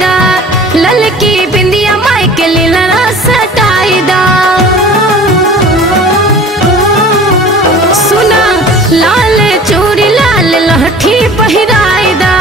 दा। ललकी बिंदिया माई के लीला सटाई दा। सुना, लाल चूड़ी लाल लहठी दा।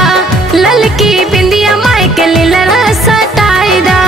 ललकी बिंदिया माई के लीला सटाई दा।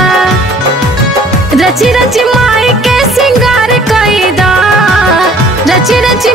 रची रची माई के सिंगार कईदा रची रची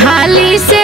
हाली से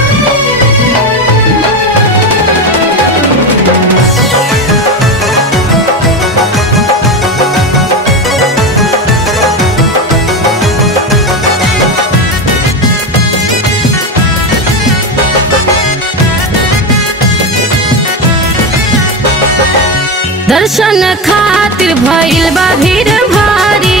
दर्शन खातिर भैल बा भीड़ भारी।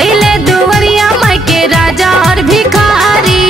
अइले दुवरिया माई के राजा और भिखारी।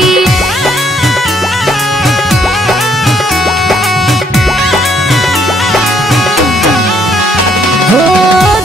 हो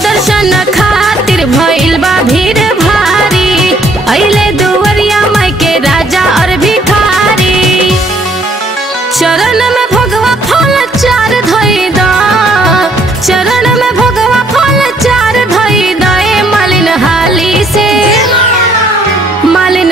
दर्शन खातिर भइल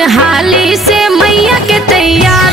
हाली से मैया के तैयार।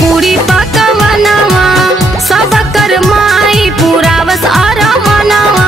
पूरी पकवनवा सब कर माई पूरा बस आरामनवा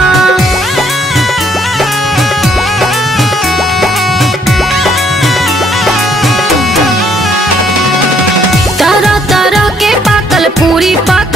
तरह तरह के पाकल पूरी पकवनवा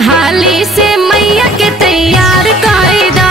हाली से मैया के तैयार कायदा।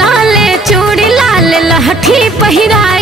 लाले चूड़ी लाल लहठी पहिराई।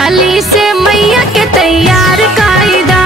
हाली हाली मैया की तैयार कायदा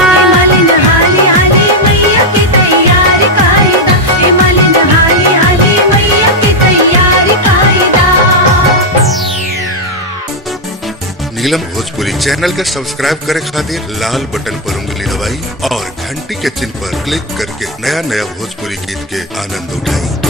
नीलम भोजपुरी चैनल के सब्सक्राइब करे खातिर लाल बटन पर उंगली दबाई और घंटी के चिन्ह पर क्लिक करके नया नया भोजपुरी गीत के आनंद उठाई